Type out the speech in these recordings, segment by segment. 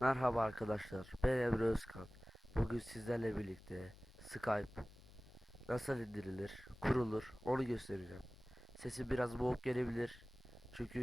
Merhaba arkadaşlar, ben Emre Özkan. Bugün sizlerle birlikte Skype nasıl indirilir, kurulur onu göstereceğim. Sesi biraz boğuk gelebilir. Çünkü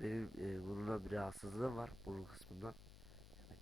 benim e, burnumda bir rahatsızlığım var, burun kısmından.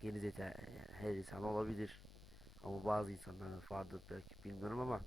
Yeni zeka yani her insan olabilir. Ama bazı insanlar vardır belki bilmiyorum ama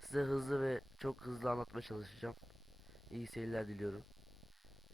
size hızlı ve çok hızlı anlatmaya çalışacağım. İyi seyirler diliyorum.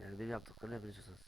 Yani benim yaptıklarımı yapıyorsunuz.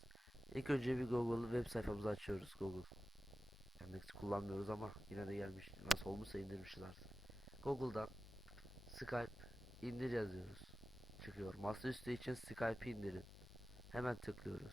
İlk önce bir Google web sayfamızı açıyoruz Google. Yandex kullanmıyoruz ama yine de gelmiş. Nasıl olmuşsa indirmişiz artık. Google'dan Skype indir yazıyoruz. Çıkıyor. Masaüstü için Skype indirin. Hemen tıklıyoruz.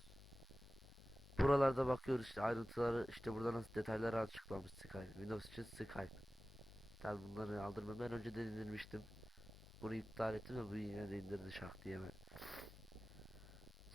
Buralarda bakıyoruz işte ayrıntıları işte burada nasıl detayları açıklamış Skype. Windows için Skype. Tabi bunları aldırmam. Ben önceden indirmiştim. Bunu iptal ettim ve bu yine de indirdi şak diye hemen.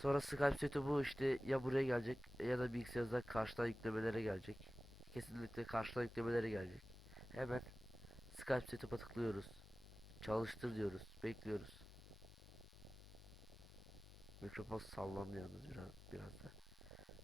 Sonra Skype seti bu işte ya buraya gelecek ya da bilgisayarda karşıdan yüklemelere gelecek. Kesinlikle karşıdan yüklemelere gelecek. Hemen Skype setup'a tıklıyoruz. Çalıştır diyoruz. Bekliyoruz. Mikrofon sallandı yalnız biraz, biraz da.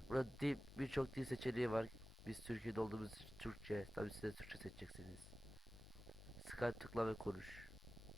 Burada birçok dil seçeneği var. Biz Türkiye'de olduğumuz Türkçe. Tabii siz de Türkçe seçeceksiniz. Skype tıkla ve konuş.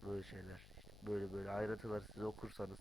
Böyle şeyler. İşte böyle böyle ayrıntıları siz okursanız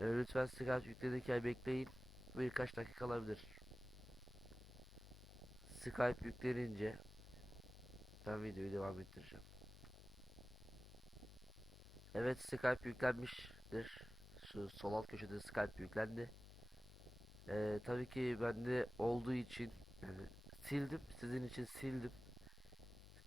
ee, lütfen Skype yüklenirken bekleyin. Birkaç dakika alabilir. Skype yüklenince ben videoyu devam ettireceğim. Evet Skype yüklenmiştir. Şu sol alt köşede Skype yüklendi. Ee, tabii ki bende olduğu için yani sildim. Sizin için sildim.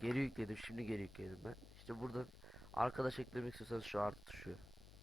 Geri yükledim. Şimdi geri yükledim ben. İşte buradan arkadaş eklemek istiyorsanız şu artı tuşu.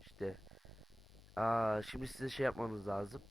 İşte Aa, şimdi size şey yapmanız lazım.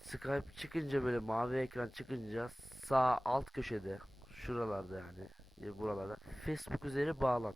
Skype çıkınca böyle mavi ekran çıkınca sağ alt köşede şuralarda yani e, buralarda Facebook üzeri bağlan.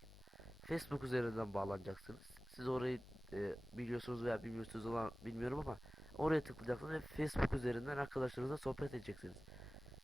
Facebook üzerinden bağlanacaksınız. Siz orayı e, biliyorsunuz veya bilmiyorsunuz olan bilmiyorum ama oraya tıklayacaksınız ve Facebook üzerinden arkadaşlarınızla sohbet edeceksiniz.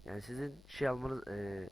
Yani sizin şey almanız e,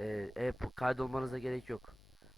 e, e, kaydolmanıza gerek yok.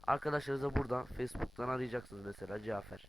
Arkadaşlarınıza buradan Facebook'tan arayacaksınız mesela Cafer.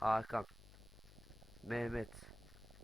Hakan, Mehmet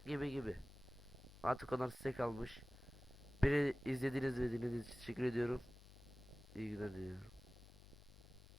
gibi gibi. Artık onlar size kalmış. Beni izlediğiniz ve dinlediğiniz için teşekkür ediyorum. İyi günler diliyorum.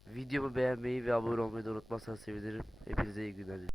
Videomu beğenmeyi ve abone olmayı da unutmazsanız sevinirim. Hepinize iyi günler diliyorum.